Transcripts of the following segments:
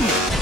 remaining.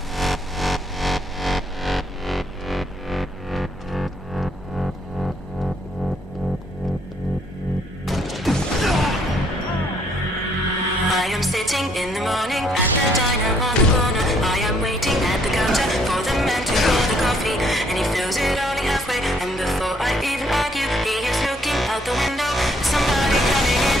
I am sitting in the morning at the diner on the corner. I am waiting at the counter for the man to pour the coffee, and he fills it only halfway. And before I even argue, he is looking out the window. Somebody coming in.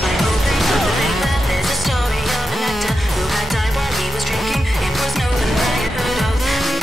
I open up the paper. There's a story of an actor who had died while he was drinking. It was no one I had heard of.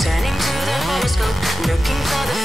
Turning to the horoscope, looking for the